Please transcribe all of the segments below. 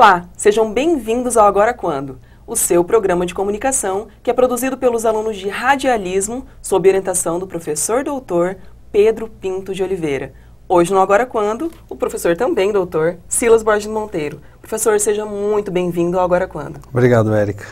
Olá, sejam bem-vindos ao Agora Quando, o seu programa de comunicação que é produzido pelos alunos de radialismo sob orientação do professor doutor Pedro Pinto de Oliveira. Hoje no Agora Quando, o professor também doutor Silas Borges Monteiro. Professor, seja muito bem-vindo ao Agora Quando. Obrigado, Érica.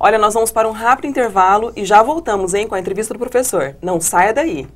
Olha, nós vamos para um rápido intervalo e já voltamos, hein, com a entrevista do professor. Não saia daí.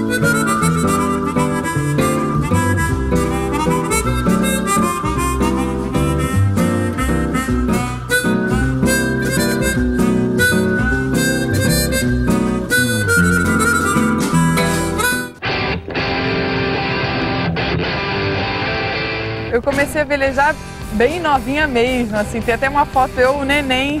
Eu comecei a velejar bem novinha mesmo, assim, tem até uma foto eu, o neném,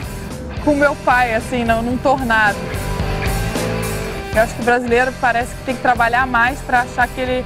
com meu pai, assim, num, tornado. Eu acho que o brasileiro parece que tem que trabalhar mais para achar que ele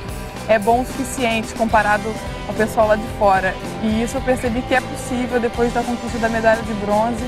é bom o suficiente comparado ao pessoal lá de fora. E isso eu percebi que é possível depois da conquista da medalha de bronze.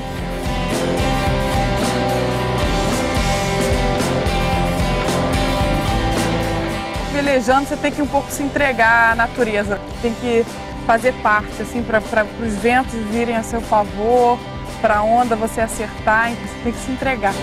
Velejando, você tem que um pouco se entregar à natureza, tem que fazer parte, assim, para os ventos virem a seu favor, para a onda você acertar, então você tem que se entregar.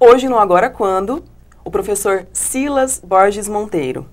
Hoje no Agora Quando, o professor Silas Borges Monteiro.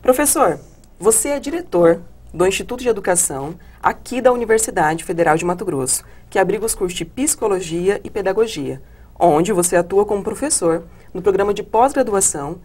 Professor, você é diretor do Instituto de Educação aqui da Universidade Federal de Mato Grosso, que abriga os cursos de Psicologia e Pedagogia, onde você atua como professor no programa de pós-graduação.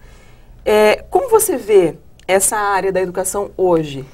É, como você vê essa área da educação hoje?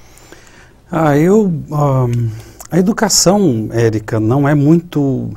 Ah, eu, um, a educação, Érica, não é muito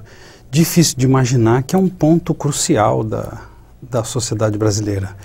difícil de imaginar que é um ponto crucial da, da sociedade brasileira.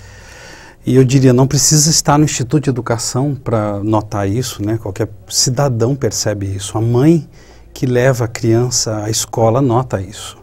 E eu diria, não precisa estar no Instituto de Educação para notar isso, né? Qualquer cidadão percebe isso. A mãe que leva a criança à escola nota isso.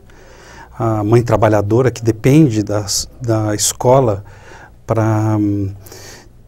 A mãe trabalhadora que depende das, da escola para hum,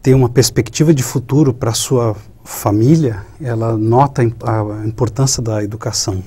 ter uma perspectiva de futuro para sua família, ela nota a importância da educação.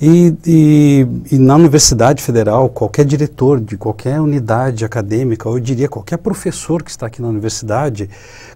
E, e, e, na Universidade Federal, qualquer diretor de qualquer unidade acadêmica, ou eu diria qualquer professor que está aqui na universidade,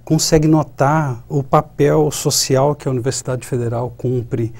consegue notar o papel social que a Universidade Federal cumpre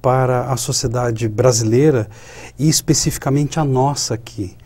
para a sociedade brasileira e especificamente a nossa aqui.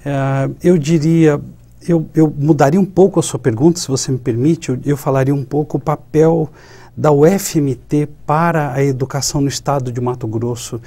Uh, eu diria, eu, eu, mudaria um pouco a sua pergunta, se você me permite, eu, eu falaria um pouco o papel da UFMT para a educação no estado de Mato Grosso,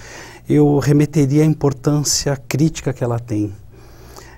eu remeteria à importância crítica que ela tem.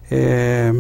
É,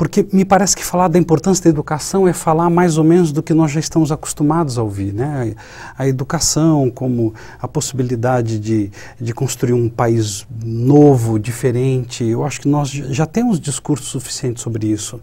porque me parece que falar da importância da educação é falar mais ou menos do que nós já estamos acostumados a ouvir. Né? A, educação como a possibilidade de, de construir um país novo, diferente. Eu acho que nós já temos discursos suficientes sobre isso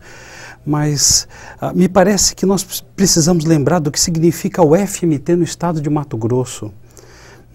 mas uh, me parece que nós precisamos lembrar do que significa o FMT no estado de Mato Grosso,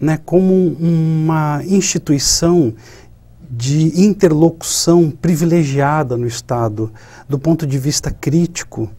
né, como uma instituição de interlocução privilegiada no estado, do ponto de vista crítico,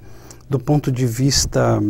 do ponto de vista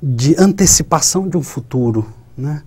de antecipação de um futuro. Né?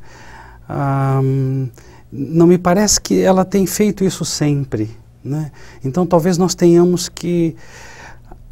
Não me parece que ela tem feito isso sempre. Né? Então talvez nós tenhamos que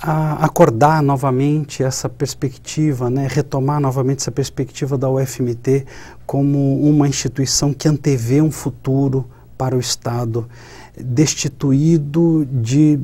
a acordar novamente essa perspectiva, né, retomar novamente essa perspectiva da UFMT como uma instituição que antevê um futuro para o Estado, destituído de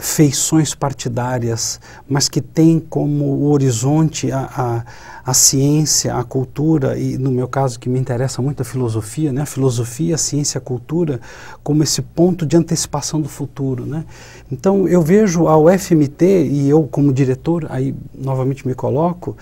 feições partidárias, mas que tem como horizonte a, a, a, ciência, a cultura e, no meu caso, que me interessa muito a filosofia, né? a filosofia, a ciência, a cultura, como esse ponto de antecipação do futuro. Né? Então, eu vejo a UFMT, e eu como diretor, aí novamente me coloco,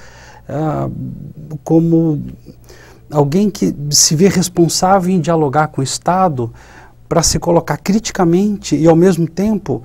ah, como alguém que se vê responsável em dialogar com o Estado para se colocar criticamente e, ao mesmo tempo,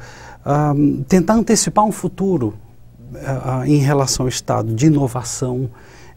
tentar antecipar um futuro uh, em relação ao Estado de inovação,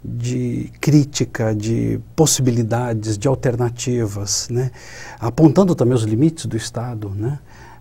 de crítica, de possibilidades, de alternativas, né? apontando também os limites do Estado. Né?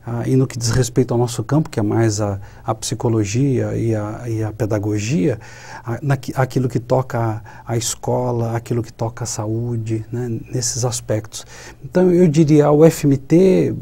Ah, e no que diz respeito ao nosso campo, que é mais a, a psicologia e a, e a pedagogia, a, naqui, aquilo que toca a, a, escola, aquilo que toca a saúde, né? nesses aspectos. Então eu diria, o FMT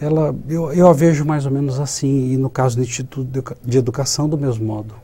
ela, eu, eu a vejo mais ou menos assim, e no caso do Instituto de Educação, do mesmo modo.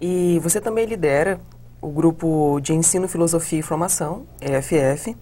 E você também lidera o grupo de Ensino, Filosofia e Formação, EFF,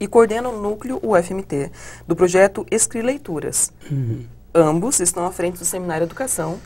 e coordena o núcleo UFMT do projeto Escri Leituras. Uhum. Ambos estão à frente do Seminário Educação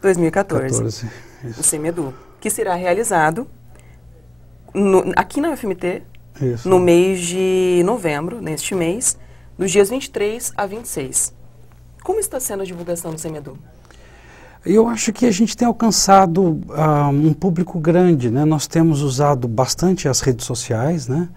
2014, 14, o CEMEDU, que será realizado no, aqui na UFMT isso. no mês de novembro, neste mês, dos dias 23 a 26. Como está sendo a divulgação do CEMEDU? Eu acho que a gente tem alcançado uh, um público grande, né? Nós temos usado bastante as redes sociais, né?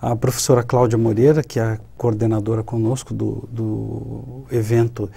A professora Cláudia Moreira, que é a coordenadora conosco do, do evento,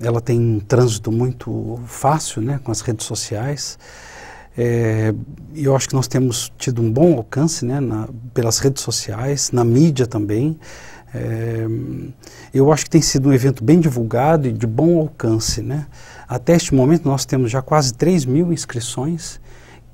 ela tem um trânsito muito fácil, né? Com as redes sociais. É, eu acho que nós temos tido um bom alcance, né? Na, pelas redes sociais, na mídia também. É, eu acho que tem sido um evento bem divulgado e de bom alcance. Né? Até este momento nós temos já quase 3 mil inscrições,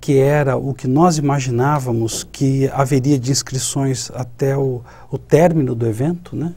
que era o que nós imaginávamos que haveria de inscrições até o, o término do evento. Né?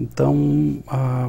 Então, ah,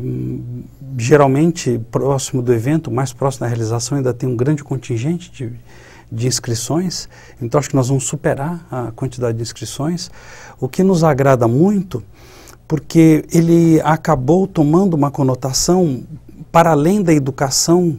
geralmente, próximo do evento, mais próximo da realização, ainda tem um grande contingente de, de inscrições. Então, acho que nós vamos superar a quantidade de inscrições. O que nos agrada muito porque ele acabou tomando uma conotação para além da educação,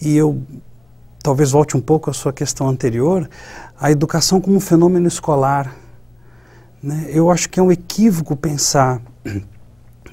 e eu talvez volte um pouco à sua questão anterior, a educação como um fenômeno escolar. Né? Eu acho que é um equívoco pensar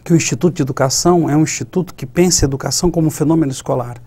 que o Instituto de Educação é um instituto que pensa a educação como um fenômeno escolar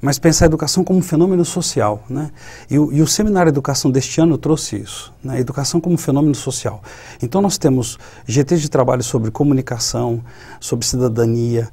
mas pensar a educação como um fenômeno social. Né? E, e o Seminário Educação deste ano trouxe isso, né? educação como um fenômeno social. Então nós temos GTs de trabalho sobre comunicação, sobre cidadania,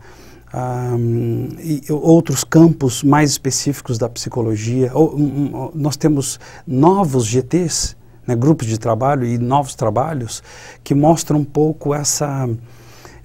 e outros campos mais específicos da psicologia. Ou, um, nós temos novos GTs, né, grupos de trabalho e novos trabalhos que mostram um pouco essa,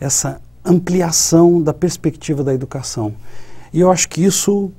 essa ampliação da perspectiva da educação. E eu acho que isso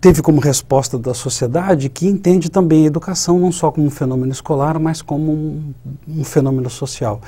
teve como resposta da sociedade que entende também a educação não só como um fenômeno escolar, mas como um, um fenômeno social.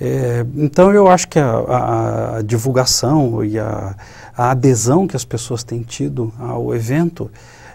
É, então eu acho que a, a, a divulgação e a, a, adesão que as pessoas têm tido ao evento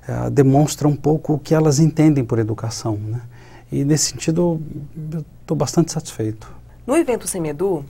é, demonstra um pouco o que elas entendem por educação. Né? E nesse sentido eu estou bastante satisfeito. No evento Semedu,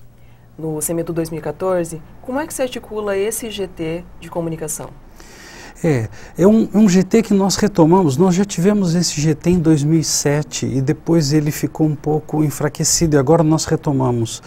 no Semedu 2014, como é que se articula esse GT de comunicação? É, é um, um, GT que nós retomamos. Nós já tivemos esse GT em 2007 e depois ele ficou um pouco enfraquecido e agora nós retomamos.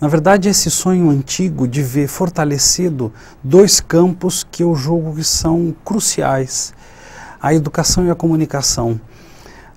Na verdade, esse sonho antigo de ver fortalecido dois campos que eu julgo que são cruciais: a educação e a comunicação.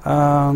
Ah,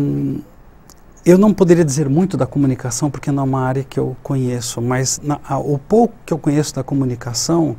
eu não poderia dizer muito da comunicação porque não é uma área que eu conheço, mas na, o pouco que eu conheço da comunicação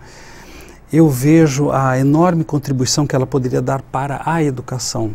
eu vejo a enorme contribuição que ela poderia dar para a educação.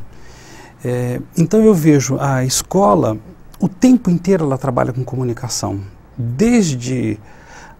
É, então eu vejo a escola, o tempo inteiro ela trabalha com comunicação, desde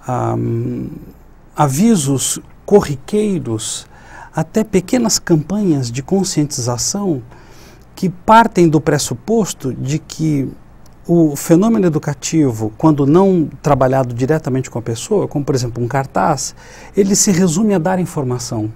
um, avisos corriqueiros até pequenas campanhas de conscientização que partem do pressuposto de que o fenômeno educativo, quando não trabalhado diretamente com a pessoa, como por exemplo um cartaz, ele se resume a dar informação.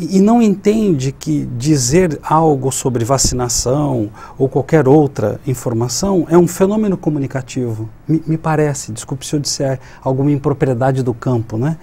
E, não entende que dizer algo sobre vacinação ou qualquer outra informação é um fenômeno comunicativo. Me, me parece, desculpe se eu disser alguma impropriedade do campo, né?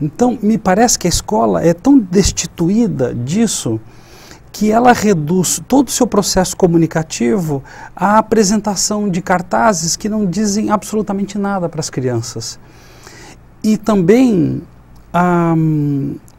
Então, me parece que a escola é tão destituída disso que ela reduz todo o seu processo comunicativo à apresentação de cartazes que não dizem absolutamente nada para as crianças. E também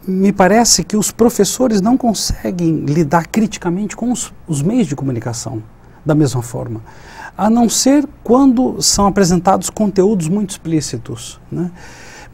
me parece que os professores não conseguem lidar criticamente com os, os meios de comunicação. da mesma forma. A não ser quando são apresentados conteúdos muito explícitos. Né?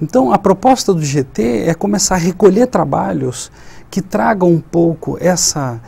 Então, a proposta do GT é começar a recolher trabalhos que tragam um pouco essa,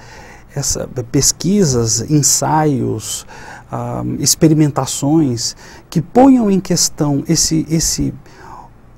essa pesquisas, ensaios, ah, experimentações que ponham em questão esse, esse,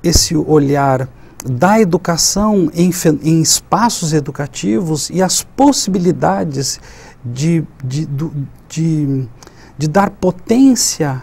esse olhar da educação em, em espaços educativos e as possibilidades de, de, de, de dar potência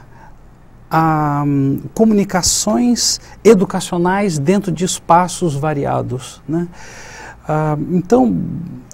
a um, comunicações educacionais dentro de espaços variados. Né? Uh, então,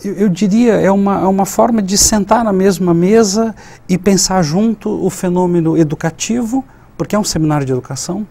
eu, eu, diria, é uma, é uma forma de sentar na mesma mesa e pensar junto o fenômeno educativo, porque é um seminário de educação,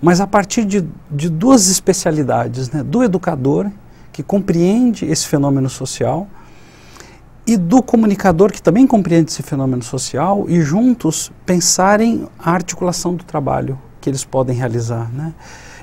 mas a partir de, de duas especialidades, né? do educador, que compreende esse fenômeno social, e do comunicador que também compreende esse fenômeno social e juntos pensarem a articulação do trabalho que eles podem realizar, né?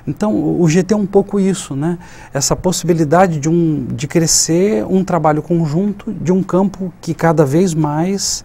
Então, o GT é um pouco isso, né? Essa possibilidade de, um, de crescer um trabalho conjunto de um campo que cada vez mais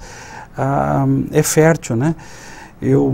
ah, é fértil, né? Eu,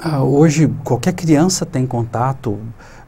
ah, hoje, qualquer criança tem contato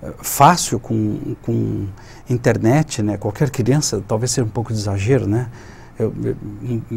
eh, fácil com, com internet, né? Qualquer criança, talvez seja um pouco de exagero, né? Eu, eu,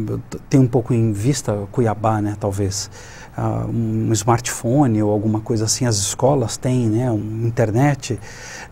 eu tenho um pouco em vista Cuiabá, né? Talvez uh, um smartphone ou alguma coisa assim. As escolas têm, né? Um, internet.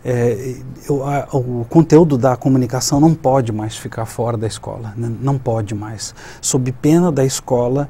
É, eu, a, o conteúdo da comunicação não pode mais ficar fora da escola, né? não pode mais, sob pena da escola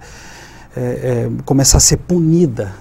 é, é, começar a ser punida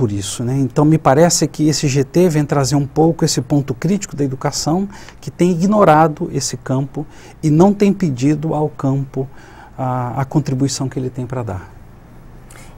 por isso. Né? Então, me parece que esse GT vem trazer um pouco esse ponto crítico da educação, que tem ignorado esse campo e não tem pedido ao campo a, a contribuição que ele tem para dar.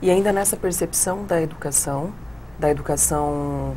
E ainda nessa percepção da educação, da educação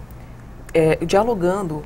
é, dialogando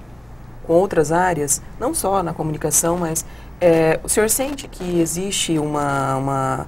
com outras áreas, não só na comunicação, mas é, o senhor sente que existe uma, uma,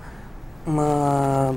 uma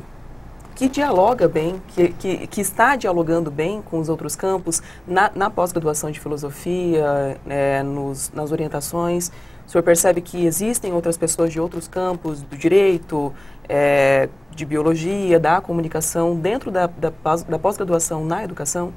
que dialoga bem, que, que, que, está dialogando bem com os outros campos na, na pós-graduação de filosofia, é, nos, nas orientações. O senhor percebe que existem outras pessoas de outros campos, do direito, é, de biologia, da comunicação, dentro da, da, da pós-graduação na educação?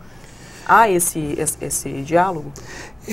Há esse, esse, esse, diálogo?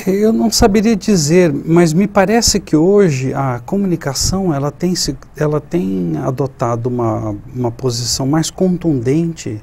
Eu não saberia dizer, mas me parece que hoje a comunicação ela tem, ela tem adotado uma, uma posição mais contundente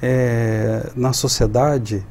é, na sociedade,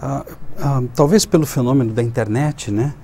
ah, ah, talvez pelo fenômeno da internet, né?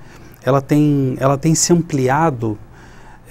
ela, tem, ela tem se ampliado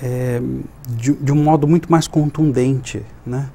é, de, de um modo muito mais contundente. Né?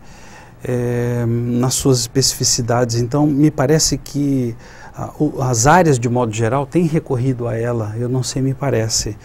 É, nas suas especificidades. Então, me parece que a, o, as áreas, de modo geral, têm recorrido a ela, eu não sei, me parece.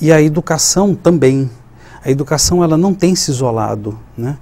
E a educação também. A educação ela não tem se isolado. Né?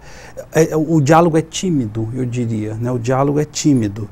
É, o diálogo é tímido, eu diria. Né? O diálogo é tímido.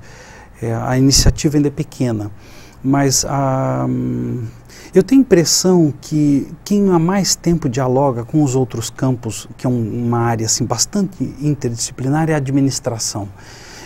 É, a iniciativa ainda é pequena. Mas a. eu tenho a impressão que quem há mais tempo dialoga com os outros campos, que é um, uma área assim, bastante interdisciplinar, é a administração.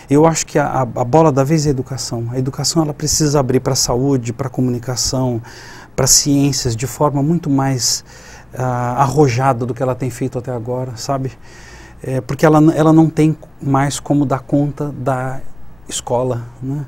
Eu acho que a, a, bola da vez é a educação. A educação ela precisa abrir para a saúde, para a comunicação, para ciências de forma muito mais uh, arrojada do que ela tem feito até agora, sabe? É, porque ela, ela não tem mais como dar conta da escola, né?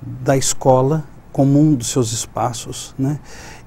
da escola comum dos seus espaços, né?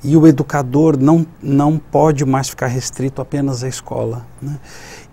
E o educador não, não pode mais ficar restrito apenas à escola, né?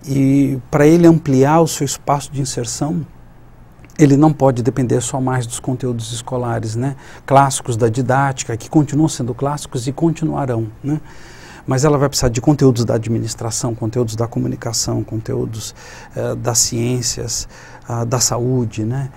E para ele ampliar o seu espaço de inserção, ele não pode depender só mais dos conteúdos escolares, né? Clássicos da didática, que continuam sendo clássicos e continuarão, né? Mas ela vai precisar de conteúdos da administração, conteúdos da comunicação, conteúdos uh, das ciências, uh, da saúde, né?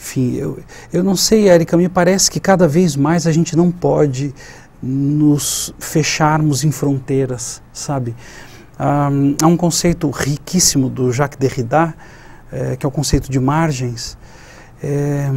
Enfim, eu, eu não sei, Érica, me parece que cada vez mais a gente não pode nos fecharmos em fronteiras, sabe? Um, há um conceito riquíssimo do Jacques Derrida, é, que é o conceito de margens, é,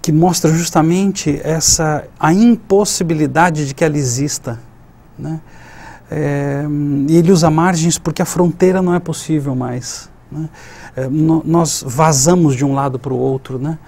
que mostra justamente essa a impossibilidade de que ela exista, né? É, ele usa margens porque a fronteira não é possível mais. Né? É, no, nós vazamos de um lado para o outro. Né?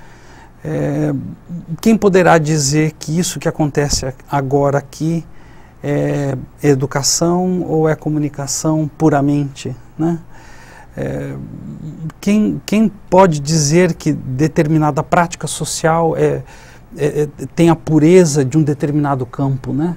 É, quem poderá dizer que isso que acontece agora aqui é educação ou é comunicação puramente, né? É, quem, quem pode dizer que determinada prática social é, é, é, tem a pureza de um determinado campo, né?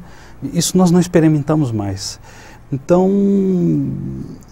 Isso nós não experimentamos mais. Então,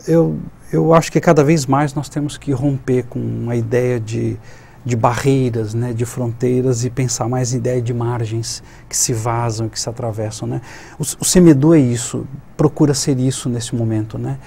eu, eu acho que cada vez mais nós temos que romper com uma ideia de, de barreiras, né, de fronteiras e pensar mais em ideia de margens que se vazam, que se atravessam, né? O, o Semedo é isso, procura ser isso nesse momento, né?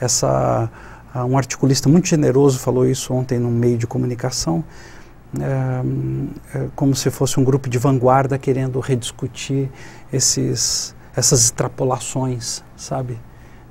Essa um articulista muito generoso falou isso ontem num meio de comunicação, é, é, como se fosse um grupo de vanguarda querendo rediscutir esses, essas extrapolações, sabe,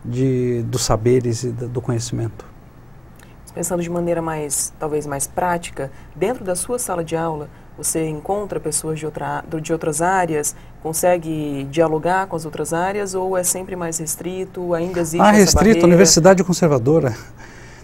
de, dos saberes e do conhecimento. Pensando de maneira mais, talvez mais prática, dentro da sua sala de aula, você encontra pessoas de, outra, de outras áreas, consegue dialogar com as outras áreas ou é sempre mais restrito? Ainda existe Ah, restrito, universidade conservadora.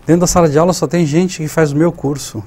Dentro da sala de aula só tem gente que faz o meu curso.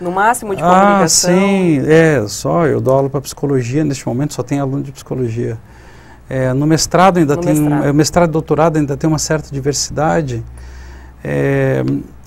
No máximo de ah, comunicação? Ah, sim, é, só eu dou aula para psicologia, neste momento só tem aluno de psicologia. É, no mestrado ainda no tem, mestrado. Um, é, mestrado e doutorado ainda tem uma certa diversidade, é,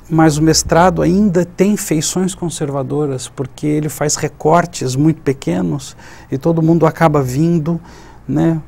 mas o mestrado ainda tem feições conservadoras, porque ele faz recortes muito pequenos e todo mundo acaba vindo, né,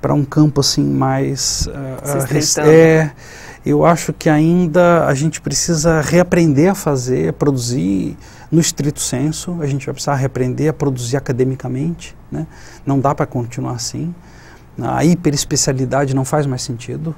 para um campo assim mais... Uh, é, eu acho que ainda a gente precisa reaprender a fazer, a produzir no estrito senso, a gente vai precisar reaprender a produzir academicamente, né? não dá para continuar assim. A hiperespecialidade não faz mais sentido.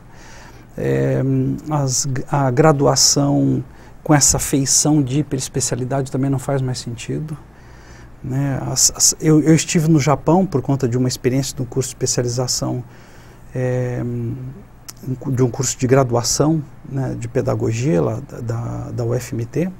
É, as, a graduação com essa feição de hiperespecialidade também não faz mais sentido. Né? As, as, eu, eu, estive no Japão por conta de uma experiência do curso de especialização é, de um curso de graduação né, de pedagogia lá da, da UFMT.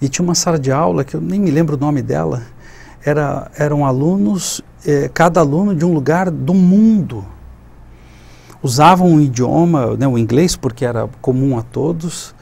E tinha uma sala de aula que eu nem me lembro o nome dela. Era, eram alunos, eh, cada aluno de um lugar do mundo. Usavam um idioma, né, o inglês, porque era comum a todos.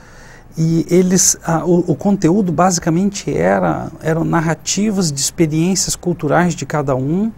E eles, o, o, conteúdo basicamente era, eram narrativas de experiências culturais de cada um.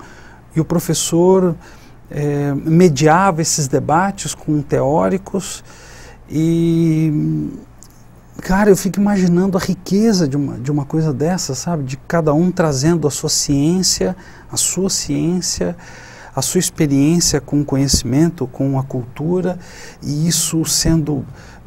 E o professor é, mediava esses debates com teóricos e cara eu fico imaginando a riqueza de uma, de uma coisa dessa sabe de cada um trazendo a sua ciência a sua ciência a sua experiência com o conhecimento com a cultura e isso sendo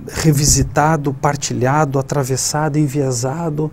revisitado partilhado atravessado enviesado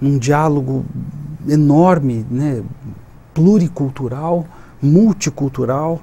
num diálogo enorme né pluricultural multicultural.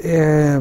É,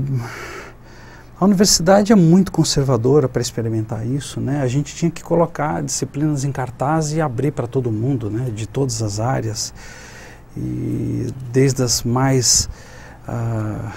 a universidade é muito conservadora para experimentar isso, né? A gente tinha que colocar disciplinas em cartaz e abrir para todo mundo, né? De todas as áreas e desde as mais ah,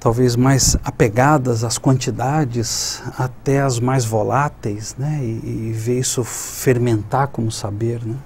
talvez mais apegadas às quantidades até as mais voláteis, né? E, e ver isso fermentar como saber, né?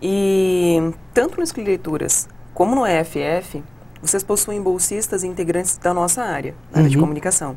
E tanto no Escolhi Leituras como no EFF, vocês possuem bolsistas e integrantes da nossa área, na área de Uhum. comunicação,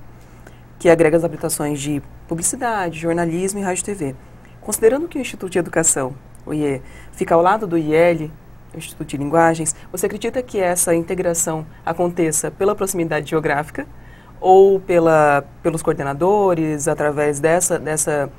que agrega as habilitações de publicidade, jornalismo e rádio e TV. Considerando que o Instituto de Educação, o IE, fica ao lado do o Instituto de Linguagens, você acredita que essa integração aconteça pela proximidade geográfica ou pela, pelos coordenadores, através dessa, dessa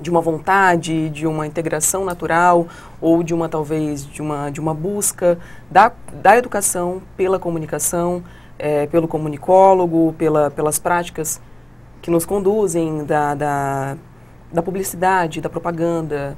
de uma vontade, de uma integração natural ou de uma talvez de uma de uma busca da, da educação pela comunicação, eh, pelo comunicólogo, pela, pelas práticas que nos conduzem da, da, da publicidade, da propaganda.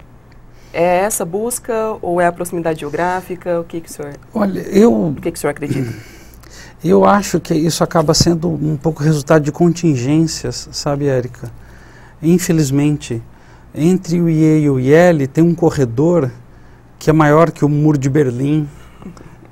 É essa busca ou é a proximidade geográfica? O que, que o senhor, Olha, eu o que, que o senhor acredita? Eu acho que isso acaba sendo um pouco resultado de contingências, sabe, Érica? Infelizmente, entre o IE e o IL tem um corredor que é maior que o muro de Berlim.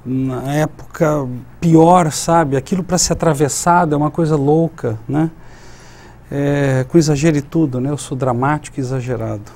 Na época pior, sabe? Aquilo para ser atravessado é uma coisa louca, né? É, com exagero e tudo, né? Eu sou dramático e exagerado.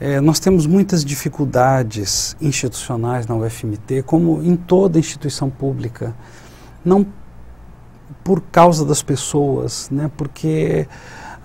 É, nós temos muitas dificuldades institucionais na UFMT, como em toda instituição pública não por causa das pessoas, né? porque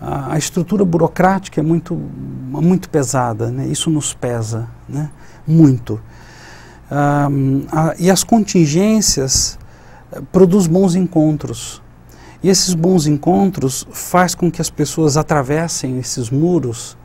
a, estrutura burocrática é muito, muito pesada, né? isso nos pesa né? muito. Um, a, e as contingências uh, produz bons encontros. E esses bons encontros faz com que as pessoas atravessem esses muros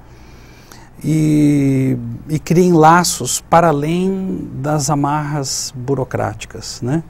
e, e criem laços para além das amarras burocráticas, né?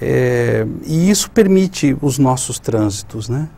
É, e isso permite os nossos trânsitos, né?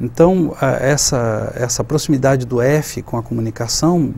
Então, essa, essa proximidade do F com a comunicação,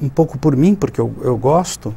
um pouco por mim, porque eu, eu gosto,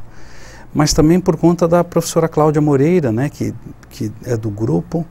mas também por conta da professora Cláudia Moreira, né, que, que é do grupo,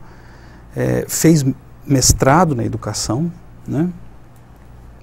é, fez mestrado na educação, né,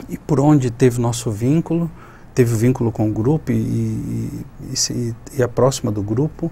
e por onde teve nosso vínculo, teve o vínculo com o grupo e, e, e, e a próxima do grupo,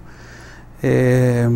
é,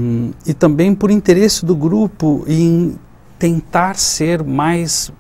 e também por interesse do grupo em tentar ser mais,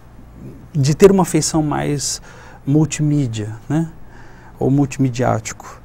de ter uma feição mais multimídia, né, ou multimediático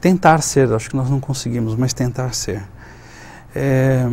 tentar ser, acho que nós não conseguimos, mas tentar ser. É,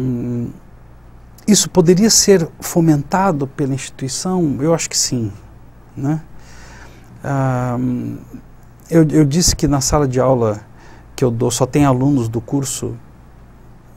isso poderia ser fomentado pela instituição? Eu acho que sim. Né? Ah, eu, eu disse que na sala de aula que eu dou só tem alunos do curso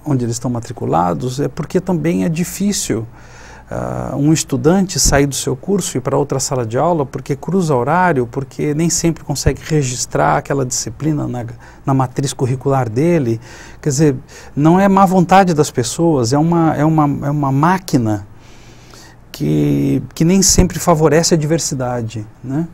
onde eles estão matriculados, é porque também é difícil uh, um estudante sair do seu curso e ir para outra sala de aula porque cruza horário, porque nem sempre consegue registrar aquela disciplina na, na matriz curricular dele. Quer dizer, não é má vontade das pessoas, é uma, é uma, é uma máquina que, que nem sempre favorece a diversidade. Né?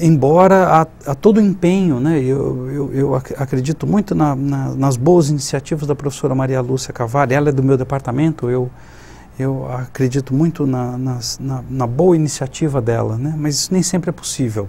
embora a, a, todo empenho, né, eu, eu, eu acredito muito na, na, nas boas iniciativas da professora Maria Lúcia Cavalli, ela é do meu departamento, eu eu acredito muito na, na, na, boa iniciativa dela, né? mas isso nem sempre é possível.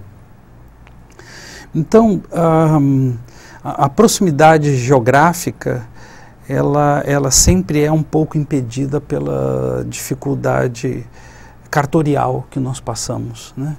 Então, a, a, proximidade geográfica, ela, ela sempre é um pouco impedida pela dificuldade cartorial que nós passamos. Né?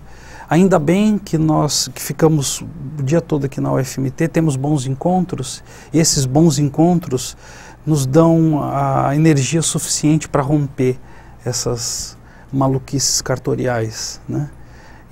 Ainda bem que nós que ficamos o dia todo aqui na UFMT, temos bons encontros, e esses bons encontros nos dão a energia suficiente para romper essas maluquices cartoriais, né?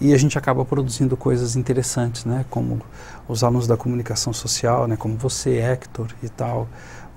E a gente acaba produzindo coisas interessantes, né? Como os alunos da comunicação social, né? Como você, Hector e tal,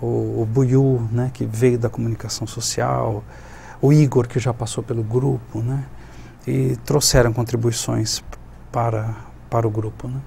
o, o Buiu, né? Que veio da comunicação social, o Igor que já passou pelo grupo, né? E trouxeram contribuições para para o grupo, né?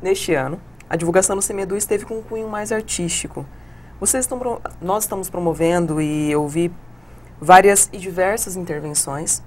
Neste ano, a divulgação do Semedu esteve com um cunho mais artístico vocês estão, nós estamos promovendo e eu vi várias e diversas intervenções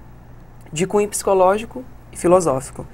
de cunho psicológico e filosófico.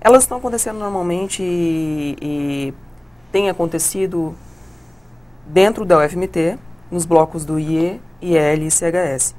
Elas estão acontecendo normalmente e, e têm acontecido dentro da UFMT, nos blocos do IE, IL e CHS.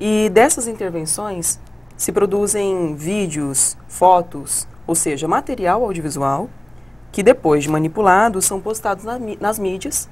E dessas intervenções se produzem vídeos, fotos, ou seja, material audiovisual, que depois de manipulados são postados na, nas mídias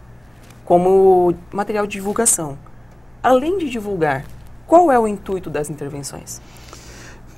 como material de divulgação. Além de divulgar, qual é o intuito das intervenções?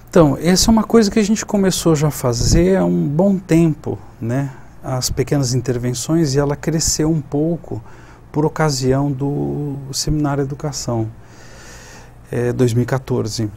Então, essa é uma coisa que a gente começou já a fazer há um bom tempo, né? As pequenas intervenções e ela cresceu um pouco por ocasião do Seminário Educação, é, 2014.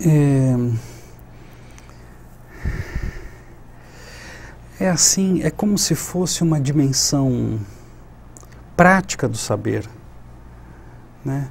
É, é assim, é como se fosse uma dimensão prática do saber. Né?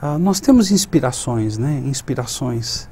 Ah, nós temos inspirações, né? inspirações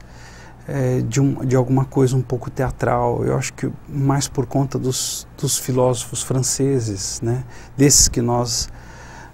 é, de, um, de alguma coisa um pouco teatral. Eu acho que mais por conta dos, dos filósofos franceses, né? desses que nós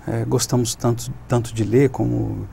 é, gostamos tanto, tanto de ler, como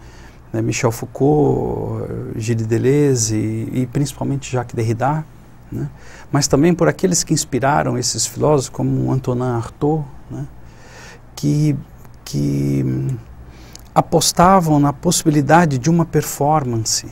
né, Michel Foucault, Gilles Deleuze e, e principalmente Jacques Derrida. Né? Mas também por aqueles que inspiraram esses filósofos, como Antonin Artaud, né? Que, que apostavam na possibilidade de uma performance,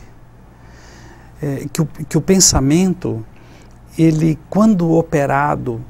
é, que, o, que o pensamento, ele, quando operado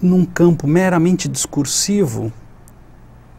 num campo meramente discursivo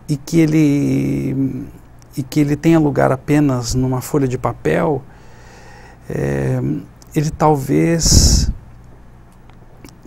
e que ele e que ele tenha lugar apenas numa folha de papel, é, ele talvez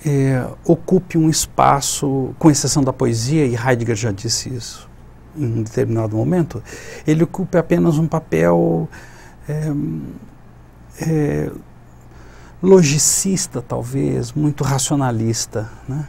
é, ocupe um espaço, com exceção da poesia, e Heidegger já disse isso em um determinado momento, ele ocupe apenas um papel é, é, logicista, talvez, muito racionalista. Né?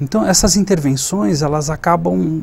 Então essas intervenções elas acabam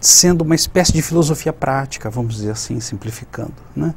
sendo uma espécie de filosofia prática, vamos dizer assim, simplificando, né?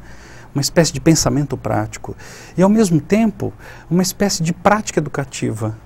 uma espécie de pensamento prático e ao mesmo tempo uma espécie de prática educativa.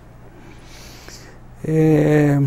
É,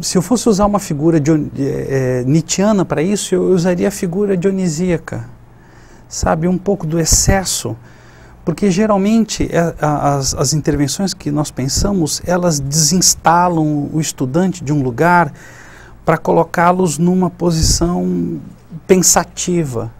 se eu fosse usar uma figura de, é, Nietzscheana para isso, eu usaria a figura dionisíaca, sabe, um pouco do excesso, porque geralmente é, as, as intervenções que nós pensamos, elas desinstalam o estudante de um lugar para colocá-los numa posição pensativa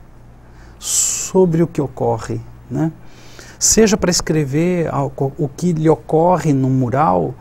sobre o que ocorre, né? Seja para escrever o que lhe ocorre no mural,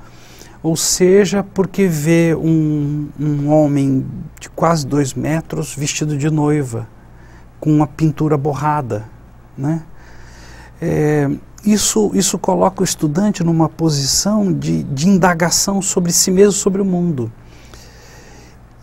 ou seja porque vê um, um homem de quase dois metros vestido de noiva, com uma pintura borrada. Né? É, isso, isso coloca o estudante numa posição de, de indagação sobre si mesmo, sobre o mundo.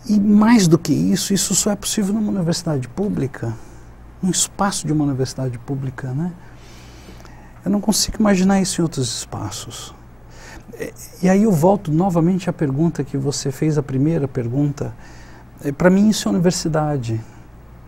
E mais do que isso, isso só é possível numa universidade pública, num espaço de uma universidade pública. Né? Eu não consigo imaginar isso em outros espaços. E aí eu volto novamente à pergunta que você fez, a primeira pergunta. É, Para mim isso é universidade.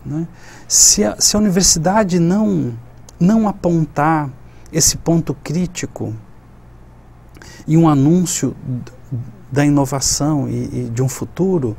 Né? Se, a, se a universidade não, não apontar esse ponto crítico e um anúncio da inovação e, e de um futuro,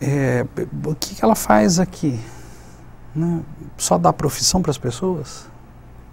é, o que, que ela faz aqui? Né? Só dá profissão para as pessoas?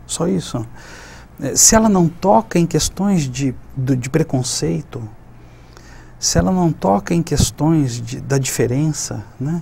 Só isso? É, se ela não toca em questões de, de, de preconceito, se ela não toca em questões de, da diferença, né?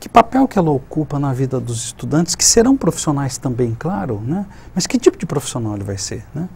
que papel que ela ocupa na vida dos estudantes, que serão profissionais também, claro, né? mas que tipo de profissional ele vai ser? Né?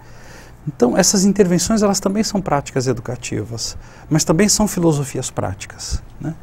Então, essas intervenções elas também são práticas educativas, mas também são filosofias práticas. Né?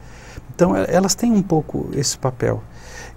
Então, elas têm um pouco esse papel.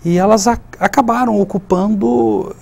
E elas acabaram ocupando uh,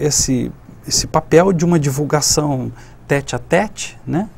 esse esse papel de uma divulgação tete a tete, né,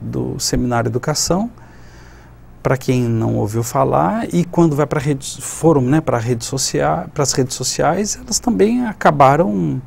do Seminário Educação, para quem não ouviu falar, e quando vai para redes, foram, né, para rede as redes sociais, elas também acabaram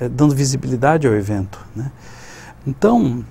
é, dando visibilidade ao evento, né. Então,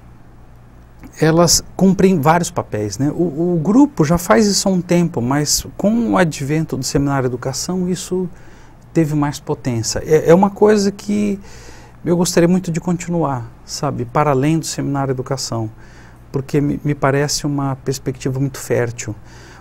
elas cumprem vários papéis, né. O, o grupo já faz isso há um tempo, mas com o advento do Seminário Educação, isso teve mais potência. É, é uma coisa que eu gostaria muito de continuar, sabe, para além do seminário educação, porque me, me, parece uma perspectiva muito fértil.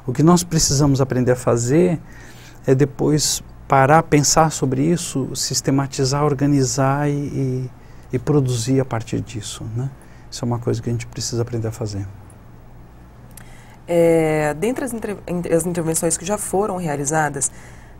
O que nós precisamos aprender a fazer é depois parar, pensar sobre isso, sistematizar, organizar e, e, e produzir a partir disso, né? Isso é uma coisa que a gente precisa aprender a fazer. É, dentre as, as intervenções que já foram realizadas,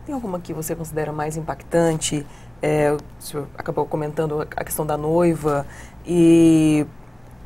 tem alguma que você considera mais impactante? É, o senhor acabou comentando a questão da noiva e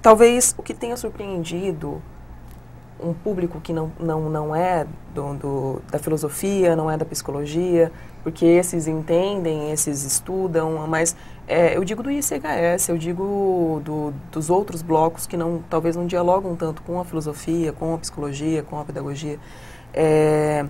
talvez o que tenha surpreendido um público que não, não, não é do, do, da filosofia, não é da psicologia, porque esses entendem, esses estudam, mas é, eu digo do ICHS, eu digo do, dos outros blocos que não, talvez não dialogam tanto com a filosofia, com a psicologia, com a pedagogia. É,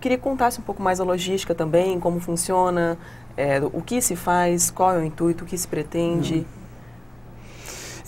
queria que contasse um pouco mais a logística também, como funciona, é, o que se faz, qual é o intuito, o que se pretende. Hum.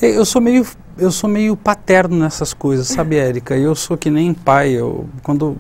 Eu sou meio eu sou meio paterno nessas coisas, sabe, Érica? Eu sou que nem pai, eu quando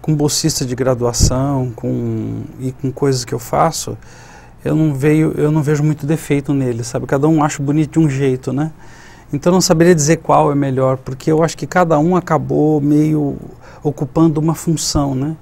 com bolsista de graduação, com e com coisas que eu faço, eu não vejo eu não vejo muito defeito nele, sabe? Cada um acha bonito de um jeito, né? Então eu não saberia dizer qual é melhor, porque eu acho que cada um acabou meio ocupando uma função, né?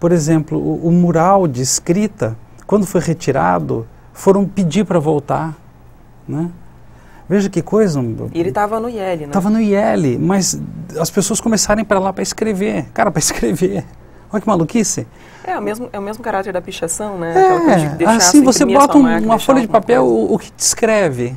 Por exemplo, o, o mural de escrita quando foi retirado, foram pedir para voltar. Né? Veja que coisa. E ele estava no IEL, né? Estava no IEL, mas as pessoas começaram para lá para escrever. Cara, para escrever. Olha que maluquice. É o mesmo, é o mesmo caráter da pichação, né? É, assim você bota um, uma folha de papel, o, o, que te escreve.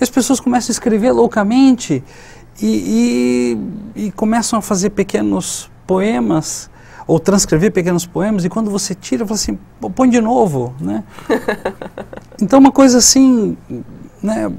E as pessoas começam a escrever loucamente e, e, e começam a fazer pequenos poemas ou transcrever pequenos poemas, e quando você tira, fala assim, põe de novo, né? então uma coisa assim, né?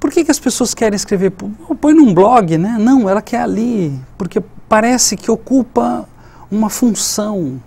Por que, que as pessoas querem escrever? Põe num blog, né? Não, ela quer ali, porque parece que ocupa uma função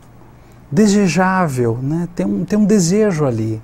desejável, né? Tem um, tem um desejo ali.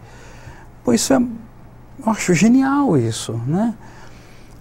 Pô, isso é, eu acho genial isso, né?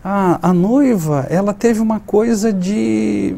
A, a noiva, ela teve uma coisa de...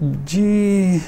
de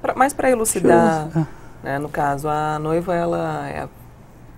pra, mas para elucidar, ah. né, no caso, a noiva, ela é,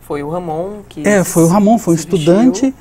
foi o Ramon que... É, foi o Ramon, foi um estudante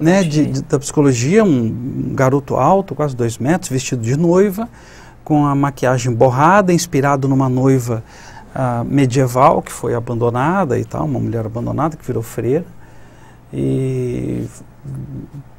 né, de, de, da psicologia, um, um garoto alto, quase dois metros, vestido de noiva, com a maquiagem borrada, inspirado numa noiva uh, medieval que foi abandonada e tal, uma mulher abandonada que virou freira. E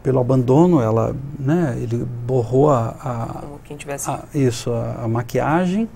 pelo abandono, ela, né, ele borrou a, a, quem tivesse... a isso, a, a, maquiagem.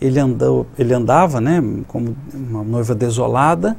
Ele andou, ele andava, né, como uma noiva desolada.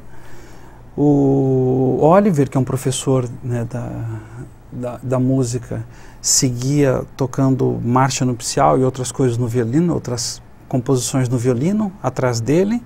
O Oliver, que é um professor né, da, da, da música, seguia tocando marcha nupcial e outras coisas no violino, outras composições no violino atrás dele.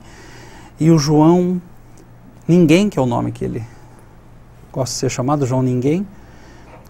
E o João Ninguém, que é o nome que ele gosta de ser chamado, João Ninguém,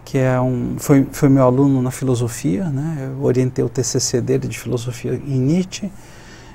que é um, foi, foi meu aluno na filosofia, né? eu orientei o TCC dele de filosofia em Nietzsche,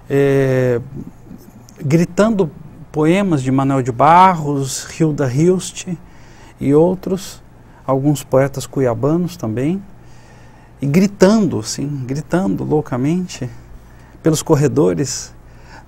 é, gritando poemas de Manuel de Barros, Hilda Hilst e outros, alguns poetas cuiabanos também, e gritando, sim, gritando loucamente pelos corredores.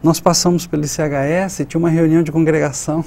Nós passamos pelo ICHS e tinha uma reunião de congregação.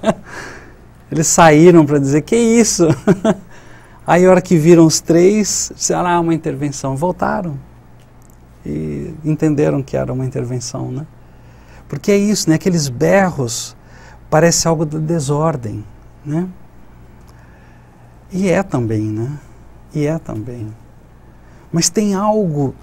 Eles saíram para dizer: Que isso? Aí, a hora que viram os três, disseram: Ah, uma intervenção. Voltaram e entenderam que era uma intervenção, né? Porque é isso, né? Aqueles berros parece algo da desordem, né? E é também, né? E é também. Mas tem algo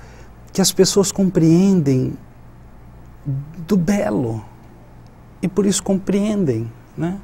que as pessoas compreendem do belo e por isso compreendem, né?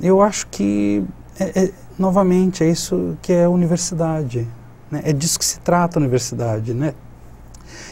Eu acho que é, é, novamente é isso que é a universidade, né? É disso que se trata a universidade, né?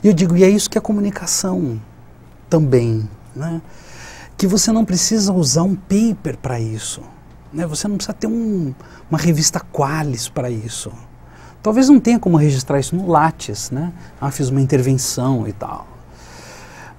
E eu digo e é isso que é a comunicação também, né? Que você não precisa usar um paper para isso. Né? Você não precisa ter um, uma revista Qualis para isso. Talvez não tenha como registrar isso no Lattes, né? Ah, fiz uma intervenção e tal.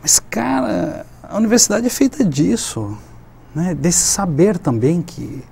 Mas, cara, a universidade é feita disso, né? Desse saber também que,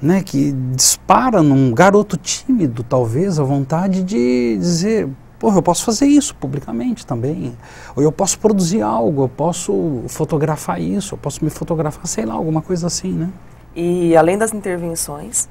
né? Que dispara num garoto tímido, talvez, a vontade de dizer, porra, eu posso fazer isso publicamente também. Ou eu posso produzir algo, eu posso fotografar isso, eu posso me fotografar, sei lá, alguma coisa assim, né? E além das intervenções,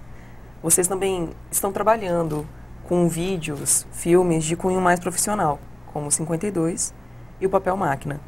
vocês também estão trabalhando com vídeos, filmes de cunho mais profissional, como 52 e o Papel Máquina,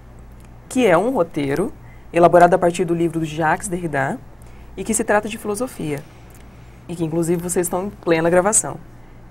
que é um roteiro elaborado a partir do livro do Jacques Derrida e que se trata de filosofia, e que inclusive vocês estão em plena gravação.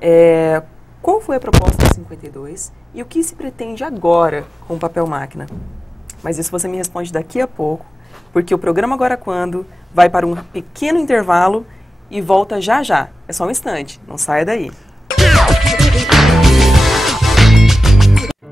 É, qual foi a proposta do 52 e o que se pretende agora com o Papel Máquina? Mas isso você me responde daqui a pouco, porque o programa Agora Quando vai para um pequeno intervalo e volta já já. É só um instante, não saia daí.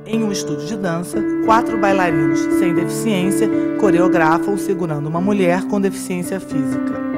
Em um estúdio de dança, quatro bailarinos sem deficiência coreografam segurando uma mulher com deficiência física.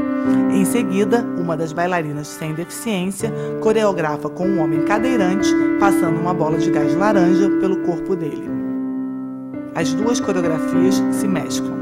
Em seguida, uma das bailarinas sem deficiência coreografa com um homem cadeirante passando uma bola de gás laranja pelo corpo dele. As duas coreografias se mesclam.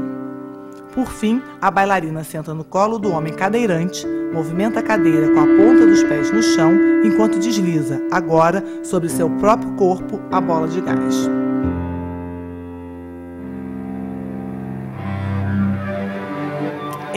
Por fim, a bailarina senta no colo do homem cadeirante, movimenta a cadeira com a ponta dos pés no chão, enquanto desliza, agora, sobre seu próprio corpo, a bola de gás.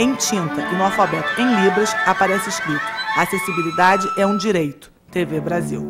Em tinta e no alfabeto em libras aparece escrito: Acessibilidade é um direito. TV Brasil.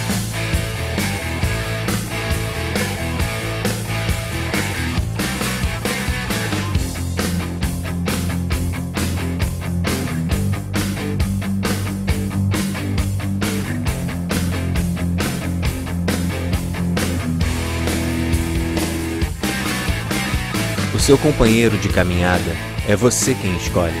Seu companheiro de caminhada é você quem escolhe.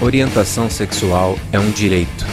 Orientação sexual é um direito.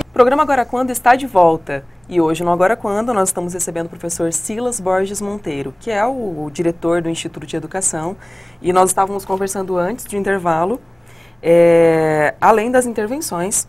O programa Agora Quando está de volta. E hoje no Agora Quando nós estamos recebendo o professor Silas Borges Monteiro, que é o, diretor do Instituto de Educação. E nós estávamos conversando antes de intervalo, é, além das intervenções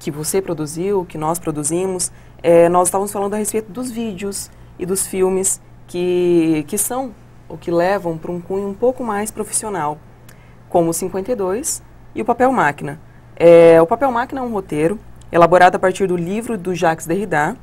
que você produziu, que nós produzimos, é, nós estávamos falando a respeito dos vídeos e dos filmes que, que são ou que levam para um cunho um pouco mais profissional, como o 52 e o papel máquina. É, o papel máquina é um roteiro elaborado a partir do livro do Jacques Derrida,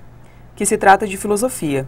que se trata de filosofia,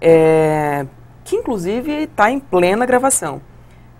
é, que inclusive está em plena gravação.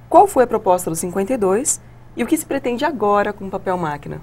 Qual foi a proposta do 52 e o que se pretende agora com o papel máquina?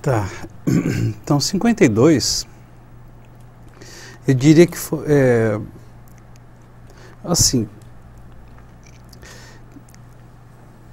Tá. Então, 52, eu diria que foi. É, assim.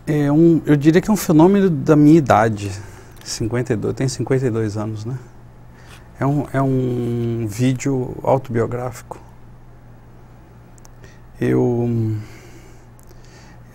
É um, eu diria que é um fenômeno da minha idade. 52, eu tenho 52 anos, né? É um, é um vídeo autobiográfico. Eu.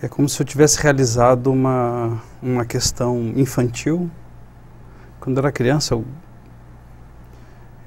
É como se eu tivesse realizado uma, uma questão infantil. Quando eu era criança, eu,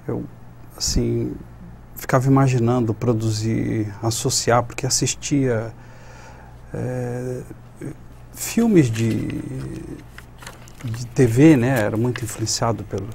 eu assim, ficava imaginando produzir, associar, porque assistia é, filmes de, de TV, né? Era muito influenciado pelo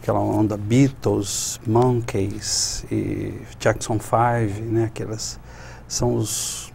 aquela onda Beatles, Monkeys e Jackson 5, né? Aquelas são os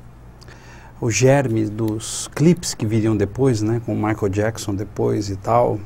o germe dos clipes que viriam depois, né? Com Michael Jackson depois e tal.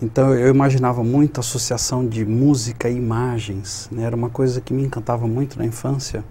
Então eu imaginava muito a associação de música e imagens, né? era uma coisa que me encantava muito na infância.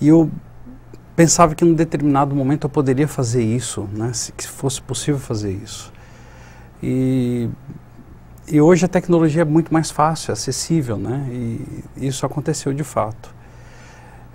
E eu pensava que em um determinado momento eu poderia fazer isso, né? se fosse possível fazer isso. E, e hoje a tecnologia é muito mais fácil, acessível, né? e isso aconteceu de fato.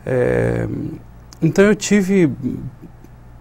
É, então eu tive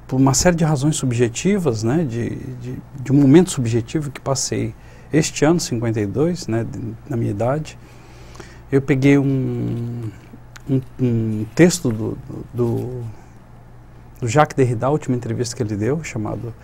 por uma série de razões subjetivas, né, de, de, de, um momento subjetivo que passei este ano, 52, né, de, na minha idade, eu peguei um, um, um texto do, do, do, Jacques Derrida, a última entrevista que ele deu, chamado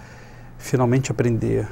Finalmente Aprender,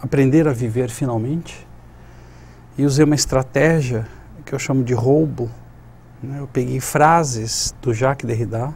Aprender a Viver Finalmente, e usei uma estratégia que eu chamo de roubo. Né, eu peguei frases do Jacques Derrida,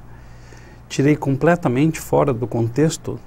tirei completamente fora do contexto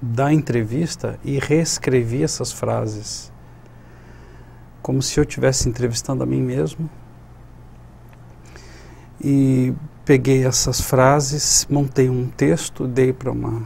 da entrevista e reescrevi essas frases como se eu estivesse entrevistando a mim mesmo. E peguei essas frases, montei um texto, dei para uma,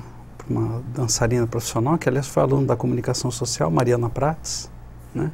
uma dançarina profissional, que aliás foi aluna da comunicação social, Mariana Prats, né?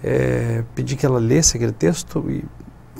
É, pedi que ela lesse aquele texto e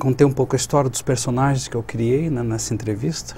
contei um pouco a história dos personagens que eu criei né, nessa entrevista.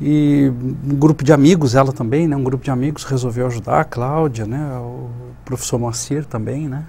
E um grupo de amigos, ela também, né, um grupo de amigos resolveu ajudar, a Cláudia, né, o professor Moacir também, né,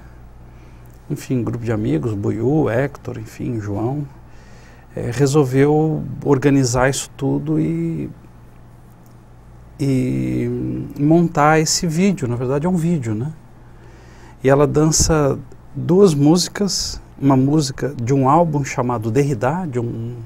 enfim, grupo de amigos, Buiu, Hector, enfim, João, é, resolveu organizar isso tudo e, e montar esse vídeo, na verdade é um vídeo, né, e ela dança duas músicas uma música de um álbum chamado Derrida, de um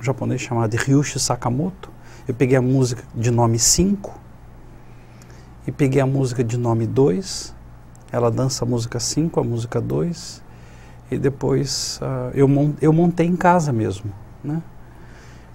japonês chamado Ryushi Sakamoto. Eu peguei a música de nome 5 e peguei a música de nome 2. Ela dança a música 5, a música 2 e depois uh, eu, mon eu montei em casa mesmo, né?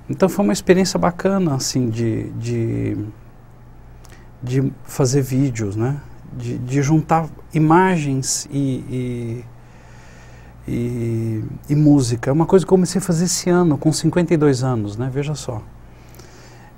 Então foi uma experiência bacana, assim, de, de, de fazer vídeos, né? De, de juntar imagens e, e e, e, música. É uma coisa que eu comecei a fazer esse ano, com 52 anos, né? Veja só.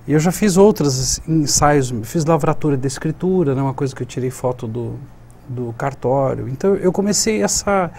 E eu já fiz outros ensaios, fiz lavratura de escritura, né? Uma coisa que eu tirei foto do, do cartório. Então eu comecei essa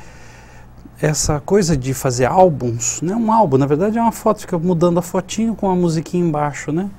essa coisa de fazer álbuns, né? Um álbum, na verdade é uma foto, fica mudando a fotinho com a musiquinha embaixo, né?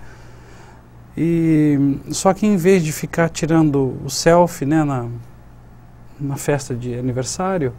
E só que em vez de ficar tirando o selfie, né, na, na festa de aniversário,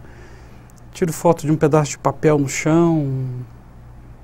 tiro foto de um pedaço de papel no chão,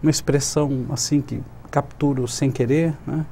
uma expressão assim que capturo sem querer, né?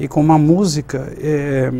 E com uma música é,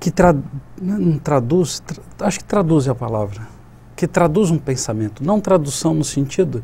que tra não traduz, tra acho que traduz a palavra, que traduz um pensamento, não tradução no sentido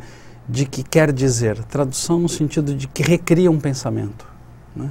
de que quer dizer, tradução no sentido de que recria um pensamento, né?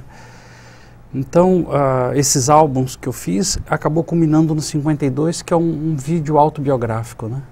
Então, uh, esses álbuns que eu fiz acabou culminando no 52, que é um, um, vídeo autobiográfico, né?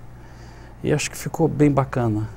E acho que ficou bem bacana.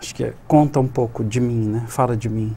Acho que é, conta um pouco de mim, né? Fala de mim.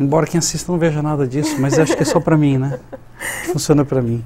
Embora quem assista não veja nada disso, mas acho que é só para mim, né? Funciona para mim.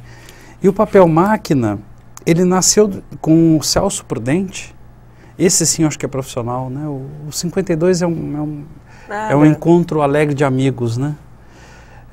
E o papel máquina, ele nasceu com o Celso Prudente. Esse sim, acho que é profissional, né? O, o 52 é um, é um, é um encontro alegre de amigos, né?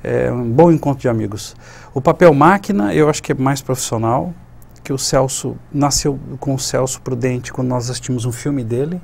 É um bom encontro de amigos. O papel máquina, eu acho que é mais profissional, que o Celso nasceu com o Celso Prudente quando nós assistimos um filme dele,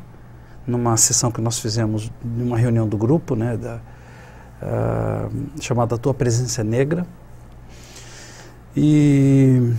numa sessão que nós fizemos numa reunião do grupo, né, da, uh, chamada Tua Presença Negra. E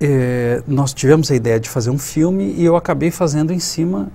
é, nós tivemos a ideia de fazer um filme e eu acabei fazendo em cima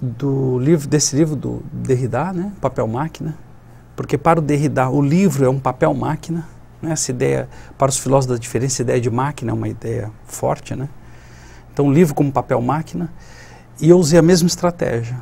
do livro desse livro do Derrida, né, Papel Máquina, porque para o Derrida o livro é um papel máquina, né, essa ideia para os filósofos da diferença, a ideia de máquina é uma ideia forte, né? Então o livro como papel máquina e eu usei a mesma estratégia.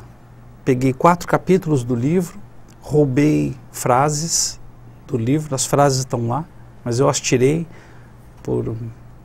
Peguei quatro capítulos do livro, roubei frases do livro, as frases estão lá, mas eu as tirei por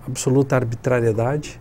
absoluta arbitrariedade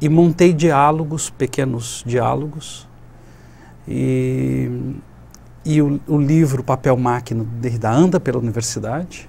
e montei diálogos, pequenos diálogos. E, e o, o livro Papel Máquina Derrida anda pela universidade.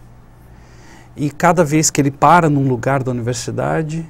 E cada vez que ele para num lugar da universidade,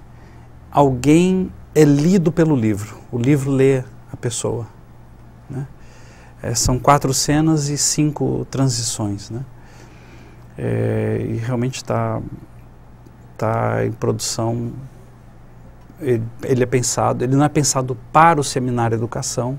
alguém é lido pelo livro. O livro lê a pessoa. Né? É, são quatro cenas e cinco transições. Né? É, e realmente está tá em produção. Ele, ele, é pensado, ele não é pensado para o seminário educação,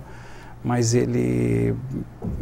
mas ele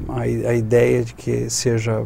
a, a ideia de que seja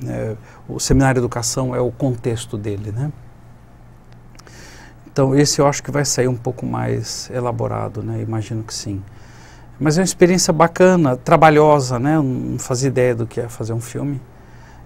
né, o seminário educação é o contexto dele, né? Então esse eu acho que vai sair um pouco mais elaborado, né? Imagino que sim. Mas é uma experiência bacana, trabalhosa, né? Não fazia ideia do que é fazer um filme.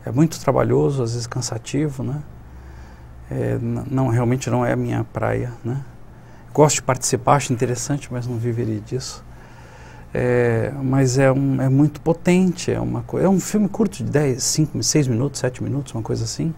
É muito trabalhoso, às vezes cansativo, né? É, não, realmente não é a minha praia, né? Gosto de participar, acho interessante, mas não viveria disso. É, mas é, um, é muito potente, é, uma, é um filme curto de 10, 5, 6 minutos, 7 minutos, uma coisa assim.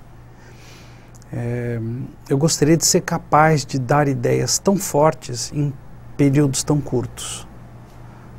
É, eu gostaria de ser capaz de dar ideias tão fortes em períodos tão curtos.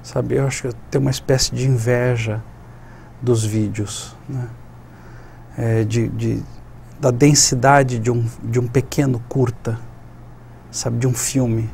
Sabe, eu acho que eu tenho uma espécie de inveja dos vídeos, né? É, de, de, da densidade de um, de um pequeno curta, sabe, de um filme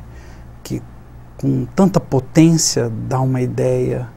com tanta potência dá uma ideia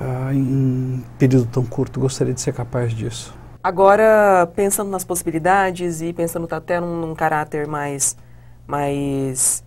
uh, em um período tão curto. Gostaria de ser capaz disso. Agora, pensando nas possibilidades e pensando até num, num caráter mais, mais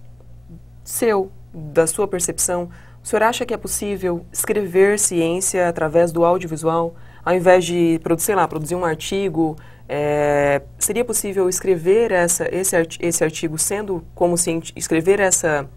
seu, da sua percepção, o senhor acha que é possível escrever ciência através do audiovisual, ao invés de, sei lá, produzir um artigo? É, seria possível escrever essa, esse, esse artigo sendo como escrever essa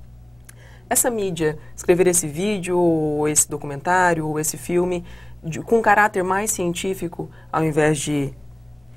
essa mídia, escrever esse vídeo, ou esse documentário, ou esse filme, de, com um caráter mais científico, ao invés de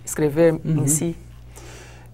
escrever uhum. em si?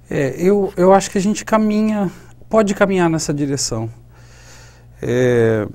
É, eu, eu acho que a gente caminha, pode caminhar nessa direção. É,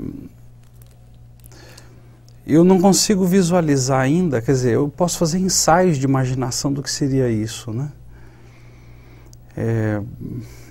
eu não consigo visualizar ainda, quer dizer, eu posso fazer ensaios de imaginação do que seria isso, né? É,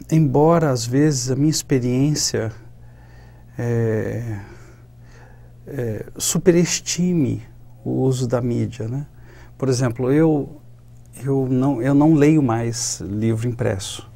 embora às vezes a minha experiência é, é, superestime o uso da mídia, né? Por exemplo, eu eu não eu não leio mais livro impresso.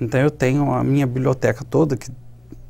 Então eu tenho a minha biblioteca toda que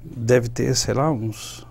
deve ter, sei lá, uns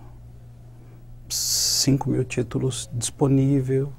5 mil títulos disponível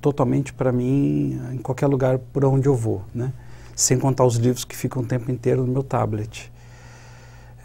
totalmente para mim em qualquer lugar por onde eu vou, né? Sem contar os livros que ficam o tempo inteiro no meu tablet.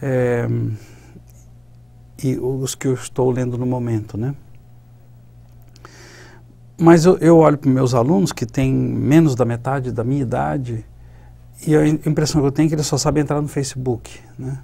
É, e os que eu estou lendo no momento, né? Mas eu, eu olho para meus alunos que têm menos da metade da minha idade e a impressão que eu tenho é que eles só sabem entrar no Facebook, né?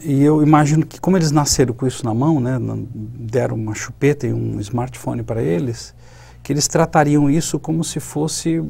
E eu imagino que como eles nasceram com isso na mão, né, deram uma chupeta e um smartphone para eles, que eles tratariam isso como se fosse,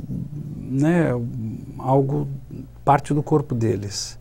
né, algo parte do corpo deles.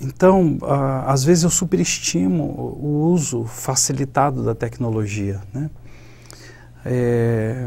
Então, às vezes eu superestimo o uso facilitado da tecnologia, né? É,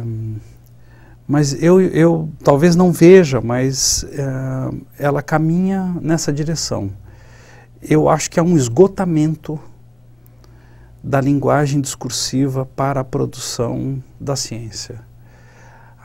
mas eu, eu talvez não veja, mas uh, ela caminha nessa direção. Eu acho que há um esgotamento da linguagem discursiva para a produção da ciência.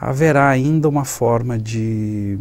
haverá ainda uma forma de,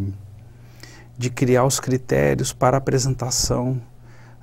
de criar os critérios para a apresentação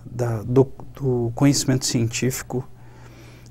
da, do, do conhecimento científico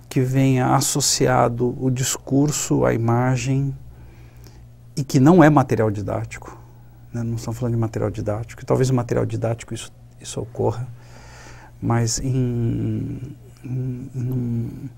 que venha associado o discurso à imagem e que não é material didático. Né? Não estamos falando de material didático, talvez o material didático isso, isso ocorra, mas em, em, num,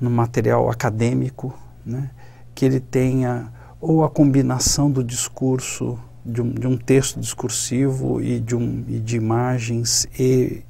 num material acadêmico, né? que ele tenha ou a combinação do discurso, de um, de um texto discursivo e de, um, e de imagens e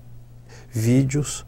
vídeos,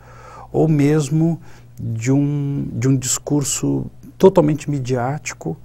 ou mesmo de um, de um discurso totalmente midiático,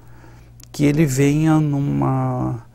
que ele venha numa,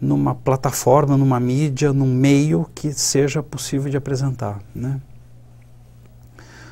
numa plataforma, numa mídia, num meio que seja possível de apresentar. Né?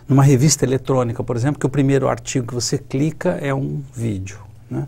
Numa revista eletrônica, por exemplo, que o primeiro artigo que você clica é um vídeo. Né?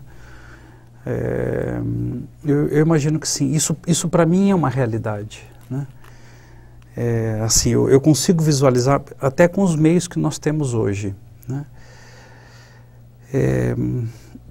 É, eu, eu, imagino que sim. Isso, isso para mim é uma realidade. Né? É, assim, eu, eu, consigo visualizar até com os meios que nós temos hoje. Né? É,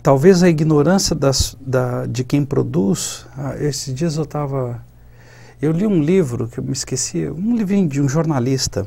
talvez a ignorância das, da, de quem produz. Ah, esses dias eu estava. Eu li um livro que eu me esqueci, um livrinho de um jornalista,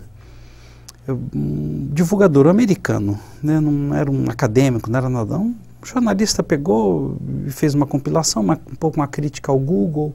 um divulgador americano, né? não era um acadêmico, não era nada, um o jornalista pegou e fez uma compilação, uma, um pouco uma crítica ao Google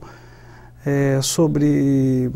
é, sobre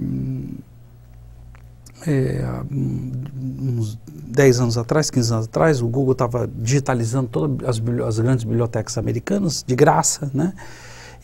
é, uns 10 anos atrás, 15 anos atrás, o Google estava digitalizando todas as, as, grandes bibliotecas americanas de graça, né?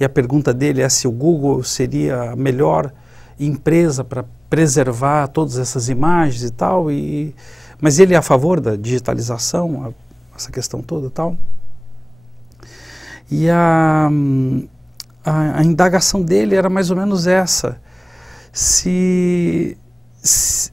E a pergunta dele é se o Google seria a melhor empresa para preservar todas essas imagens e tal. E, mas ele é a favor da digitalização, a, essa questão toda e tal. E a, a, a, indagação dele era mais ou menos essa. Se, se,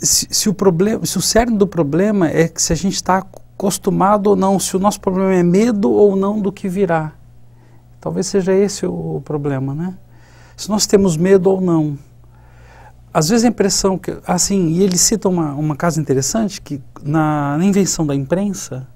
se, o problema, se o cerne do problema é que se a gente está acostumado ou não, se o nosso problema é medo ou não do que virá. Talvez seja esse o, o problema, né? Se nós temos medo ou não. Às vezes a impressão que, assim, e ele cita uma, uma casa interessante que na, na invenção da imprensa,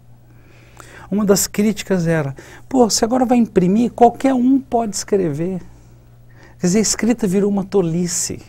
uma das críticas era: pô, você agora vai imprimir, qualquer um pode escrever. Quer dizer, a escrita virou uma tolice.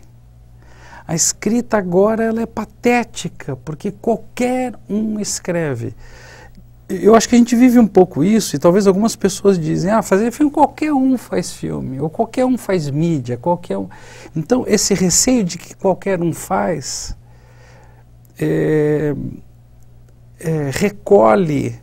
A escrita agora ela é patética, porque qualquer um escreve. Eu acho que a gente vive um pouco isso, e talvez algumas pessoas dizem, ah, fazer filme, qualquer um faz filme, ou qualquer um faz mídia, qualquer um. Então, esse receio de que qualquer um faz é, é, recolhe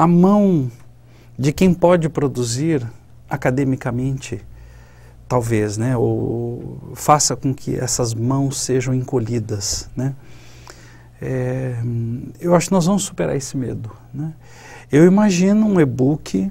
a mão de quem pode produzir academicamente, talvez, né, ou faça com que essas mãos sejam encolhidas, né. É, eu acho que nós vamos superar esse medo, né. Eu imagino um e-book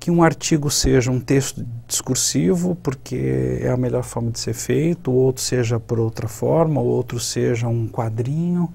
que um artigo seja um texto discursivo, porque é a melhor forma de ser feito, o outro seja por outra forma, o outro seja um quadrinho,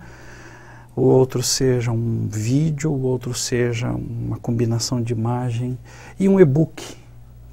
o outro seja um vídeo, o outro seja uma combinação de imagem e um e-book,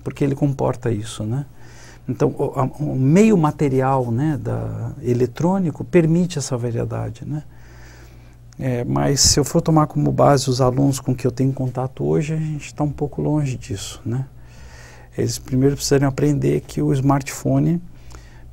porque ele comporta isso, né? Então, o, o, meio material, né, da eletrônico permite essa variedade, né? É, mas se eu for tomar como base os alunos com que eu tenho contato hoje, a gente está um pouco longe disso, né? Eles primeiro precisam aprender que o smartphone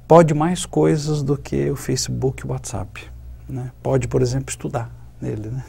pode mais coisas do que o Facebook e o WhatsApp. Né? Pode, por exemplo, estudar nele, né?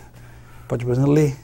pode, por exemplo, ler,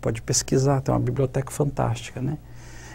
pode pesquisar, tem uma biblioteca fantástica. Né?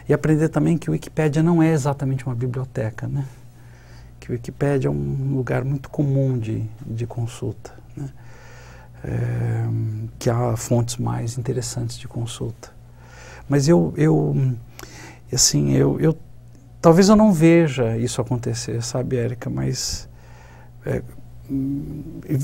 E aprender também que o Wikipédia não é exatamente uma biblioteca, né? que o Wikipédia é um lugar muito comum de, de consulta, né? É, que há fontes mais interessantes de consulta. Mas eu, eu assim, eu, eu talvez eu não veja isso acontecer, sabe, Érica, mas é,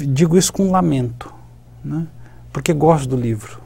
digo isso com lamento, né? porque gosto do livro.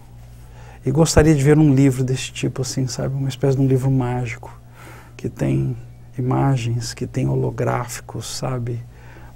E gostaria de ver um livro desse tipo, assim, sabe? Uma espécie de um livro mágico, que tem imagens, que tem holográficos, sabe?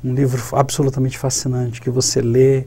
Um livro absolutamente fascinante, que você lê,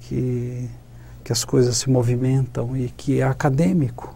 que, que as coisas se movimentam e que é acadêmico,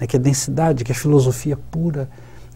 né? que é densidade, que é filosofia pura,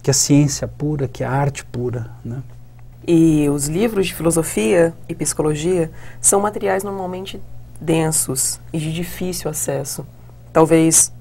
que é ciência pura, que é arte pura, né? E os livros de filosofia e psicologia são materiais normalmente densos e de difícil acesso. Talvez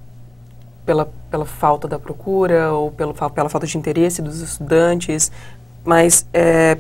pela, pela falta da procura ou pelo, pela falta de interesse dos estudantes, mas é,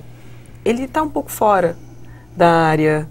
ele está um pouco fora da área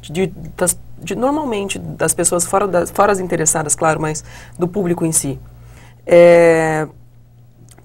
de, das, de, normalmente das pessoas fora das, fora as interessadas, claro, mas do público em si. É,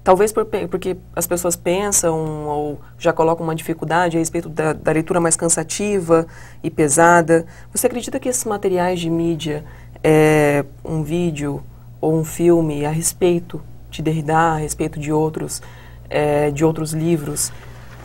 talvez por, porque as pessoas pensam ou já colocam uma dificuldade a respeito da, da leitura mais cansativa e pesada. Você acredita que esses materiais de mídia, é, um vídeo ou um filme a respeito de Derrida, a respeito de outros, é, de outros livros,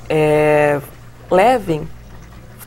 é, levem,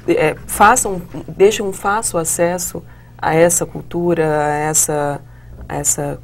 é, façam, deixem um fácil acesso a essa cultura, a essa, a essa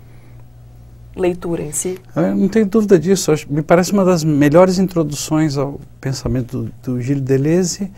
leitura em si? Eu não tenho dúvida disso. Me parece uma das melhores introduções ao pensamento do, do Gilles Deleuze.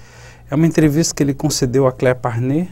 É uma entrevista que ele concedeu a Claire Parnet,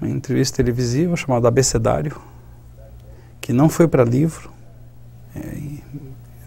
uma entrevista televisiva chamada Abecedário, que não foi para livro, é,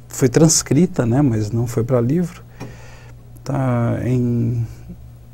foi transcrita, né, mas não foi para livro. Está em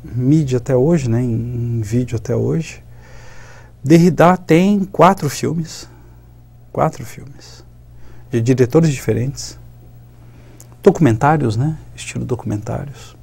mídia até hoje, né, em vídeo até hoje. Derrida tem quatro filmes, quatro filmes, de diretores diferentes, documentários, né, estilo documentários,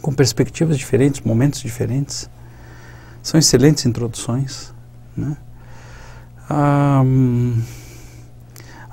com perspectivas diferentes, momentos diferentes. São excelentes introduções, né.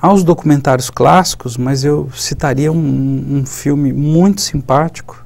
Há os documentários clássicos, mas eu citaria um, um filme muito simpático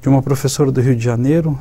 de uma professora do Rio de Janeiro,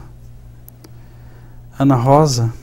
Ana Rosa,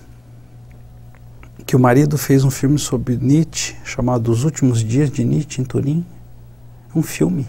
que o marido fez um filme sobre Nietzsche, chamado Os Últimos Dias de Nietzsche em Turim. Um filme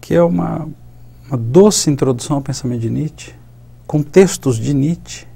que é uma, uma doce introdução ao pensamento de Nietzsche, com textos de Nietzsche.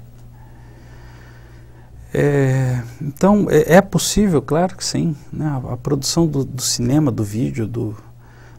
É, então, é, é, possível, claro que sim. Né? A, a, produção do, do, cinema, do vídeo, do,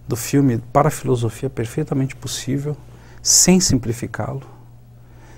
do filme para a filosofia é perfeitamente possível, sem simplificá-lo,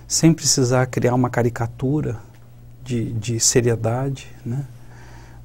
sem precisar criar uma caricatura de, de seriedade, né?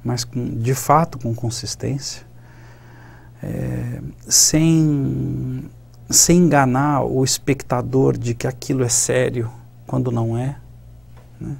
mas com, de fato com consistência, é, sem, sem enganar o espectador de que aquilo é sério quando não é. Né?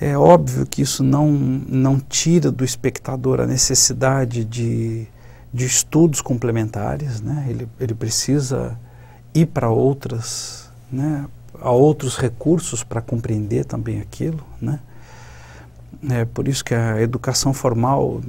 É óbvio que isso não, não tira do espectador a necessidade de, de estudos complementares, né? ele, ele precisa ir para outras, né? A outros recursos para compreender também aquilo, né? É por isso que a educação formal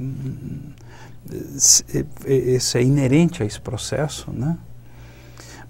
isso é inerente a esse processo, né?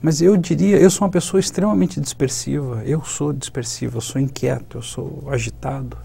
Mas eu diria, eu sou uma pessoa extremamente dispersiva. Eu sou dispersivo, eu sou inquieto, eu sou agitado.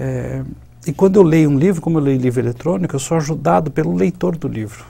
É, e quando eu leio um livro, como eu leio livro eletrônico, eu sou ajudado pelo leitor do livro.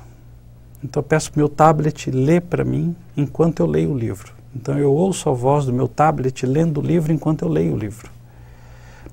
Então eu peço para o meu tablet ler para mim enquanto eu leio o livro. Então eu ouço a voz do meu tablet lendo o livro enquanto eu leio o livro.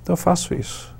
Então eu faço isso.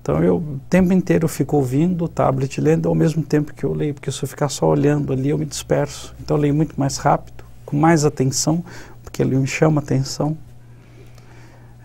Então eu o tempo inteiro eu fico ouvindo o tablet lendo ao mesmo tempo que eu leio, porque se eu ficar só olhando ali eu me disperso. Então eu leio muito mais rápido, com mais atenção, porque ele me chama atenção.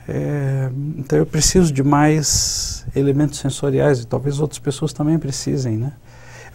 É, então eu preciso de mais elementos sensoriais e talvez outras pessoas também precisem, né?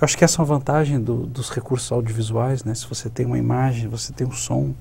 Eu acho que essa é uma vantagem do, dos recursos audiovisuais, né? Se você tem uma imagem, você tem um som?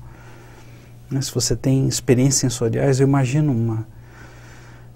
Se você tem experiências sensoriais, eu imagino uma,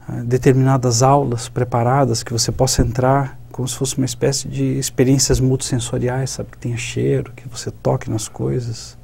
uh, determinadas aulas preparadas que você possa entrar como se fosse uma espécie de experiências multissensoriais, sabe? Que tenha cheiro, que você toque nas coisas,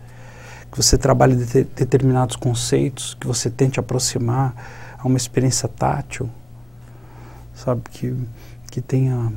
que você trabalhe de determinados conceitos, que você tente aproximar a uma experiência tátil, sabe? Que, que tenha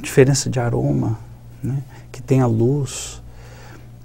diferença de aroma, né? que tenha luz.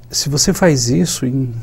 Se você faz isso em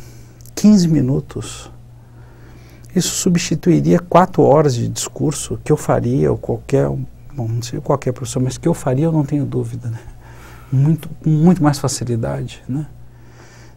15 minutos. Isso substituiria quatro horas de discurso que eu faria, ou qualquer, bom, não sei qualquer professor, mas que eu faria, eu não tenho dúvida, né? Muito, com muito mais facilidade, né?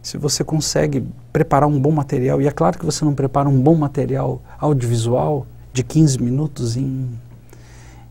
Se você consegue preparar um bom material, e é claro que você não prepara um bom material audiovisual de 15 minutos em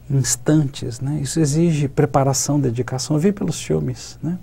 instantes, né? Isso exige preparação, dedicação. Eu vi pelos filmes, né?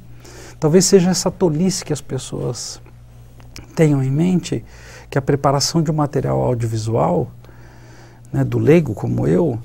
Talvez seja essa tolice que as pessoas tenham em mente que a preparação de um material audiovisual, né, do leigo como eu,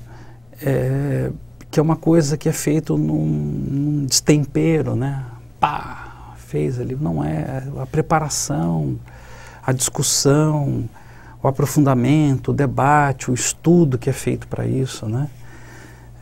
é, que é uma coisa que é feito num, num destempero, né? Pá, fez ali. Não é. A preparação, a discussão, o aprofundamento, o debate, o estudo que é feito para isso, né?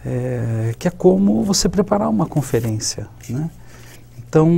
É, que é como você preparar uma conferência, né? Então,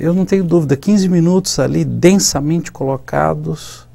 eu não tenho dúvida, 15 minutos ali densamente colocados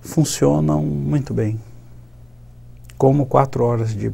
funcionam muito bem. Como quatro horas de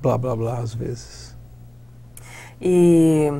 blá blá blá às vezes. E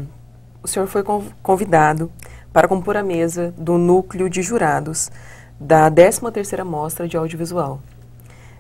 o senhor foi convidado para compor a mesa do núcleo de jurados da 13ª Mostra de Audiovisual.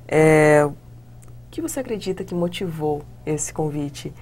É, o que você acredita que motivou esse convite?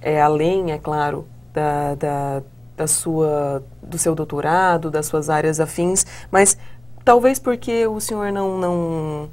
É, além, é claro, da, da, da sua, do seu doutorado, das suas áreas afins, mas talvez porque o senhor não, não,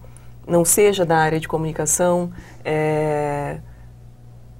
não seja da área de comunicação, é,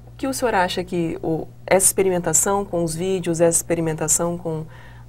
o que o senhor acha que o, essa experimentação com os vídeos, essa experimentação com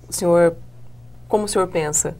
o senhor, como o senhor pensa?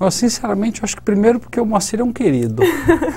Eu, sinceramente, eu acho que primeiro porque o Moacir é um querido.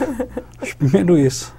acho primeiro isso.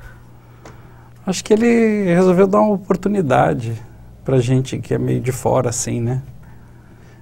Acho que ele resolveu dar uma oportunidade pra gente que é meio de fora, assim, né?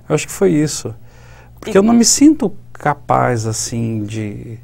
Eu acho que foi isso. Porque e... eu não me sinto capaz, assim, de,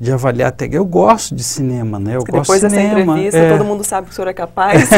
de avaliar até. Eu gosto de cinema, né? Eu gosto depois de cinema. Depois entrevista, é... todo mundo sabe que o senhor é capaz.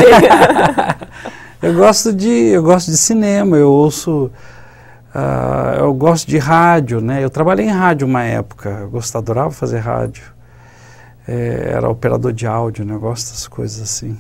eu gosto de eu gosto de cinema. Eu ouço Uh, eu gosto de rádio, né? Eu trabalhei em rádio uma época, eu gostava, adorava fazer rádio. É, era operador de áudio, né? Eu gosto das coisas assim.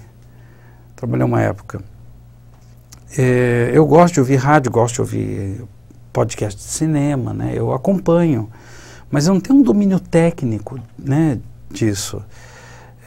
Trabalhei uma época. É, eu gosto de ouvir rádio, gosto de ouvir podcast de cinema, né? Eu acompanho, mas eu não tenho um domínio técnico, né? Disso.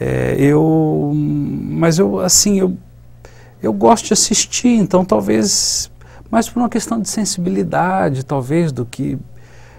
É, eu, mas eu, assim, eu, eu gosto de assistir, então talvez mas por uma questão de sensibilidade, talvez, do que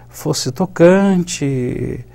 fosse tocante,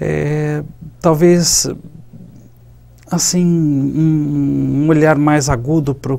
é, talvez, assim, um, um olhar mais agudo para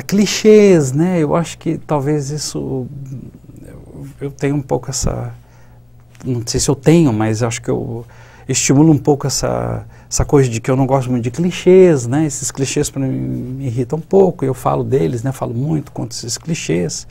clichês, né? Eu acho que talvez isso, eu, eu tenho um pouco essa, não sei se eu tenho, mas acho que eu estimulo um pouco essa essa coisa de que eu não gosto muito de clichês, né? Esses clichês para mim me irritam um pouco, eu falo deles, né? Falo muito contra esses clichês.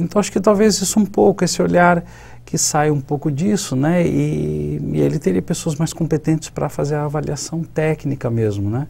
Então acho que talvez isso um pouco, esse olhar que sai um pouco disso, né? E, e ele teria pessoas mais competentes para fazer a avaliação técnica mesmo, né?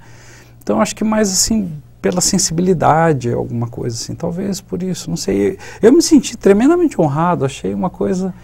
Então acho que mais assim pela sensibilidade, alguma coisa assim, talvez por isso, não sei. Eu me senti tremendamente honrado, achei uma coisa,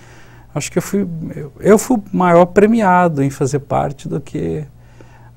acho que eu fui eu, eu fui maior premiado em fazer parte do que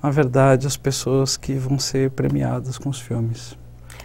na verdade, as pessoas que vão ser premiadas com os filmes.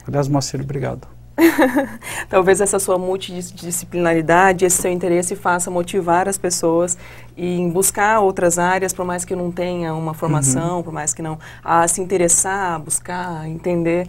Aliás, Moacir, obrigado. Talvez essa sua multidisciplinaridade, esse seu interesse faça motivar as pessoas em buscar outras áreas, por mais que não tenha uma formação, uhum. por mais que não a se interessar, buscar, entender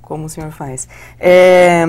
como o senhor faz. É,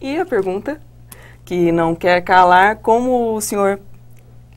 e a pergunta que não quer calar, como o senhor,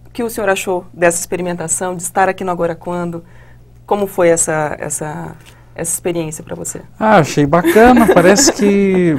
o que o senhor achou dessa experimentação, de estar aqui no Agora Quando? Como foi essa, essa, essa experiência para você? Ah, achei bacana. Parece que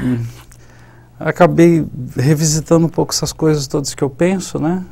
acabei revisitando um pouco essas coisas todas que eu penso, né?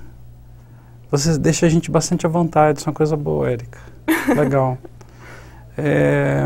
Você deixa a gente bastante à vontade. Isso é uma coisa boa, Érica. Legal. é,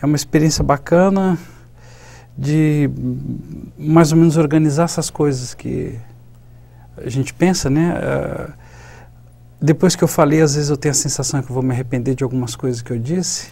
é uma experiência bacana de mais ou menos organizar essas coisas que a gente pensa, né? Uh, depois que eu falei, às vezes eu tenho a sensação que eu vou me arrepender de algumas coisas que eu disse.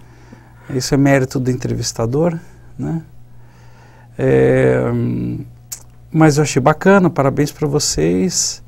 Isso é mérito do entrevistador, né? É, mas eu achei bacana, parabéns para vocês.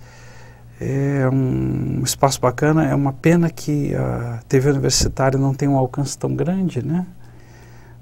É um espaço bacana. É uma pena que a TV universitária não tenha um alcance tão grande, né?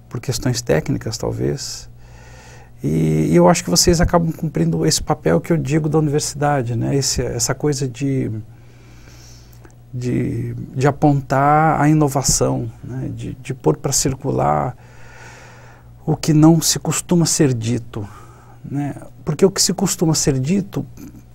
Por questões técnicas, talvez. E, e eu acho que vocês acabam cumprindo esse papel que eu digo da universidade, né? Esse, essa coisa de de, de apontar a inovação, né? de, de pôr para circular o que não se costuma ser dito. Né? Porque o que se costuma ser dito,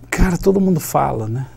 cara, todo mundo fala, né?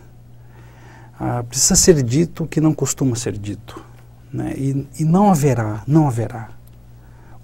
Ah, precisa ser dito o que não costuma ser dito. Né? E, e não haverá, não haverá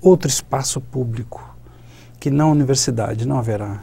outro espaço público que não a universidade, não haverá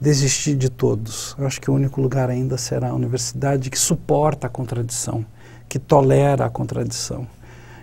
desistir de todos. Eu acho que o único lugar ainda será a universidade que suporta a contradição, que tolera a contradição,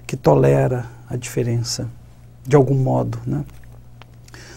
que tolera a diferença, de algum modo. Né?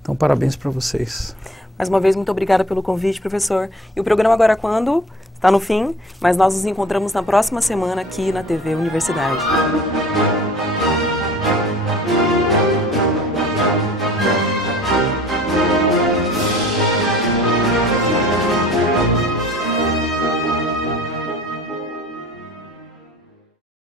Então, parabéns para vocês. Mais uma vez, muito obrigada pelo convite, professor. E o programa Agora Quando está no fim, mas nós nos encontramos na próxima semana aqui na TV Universidade.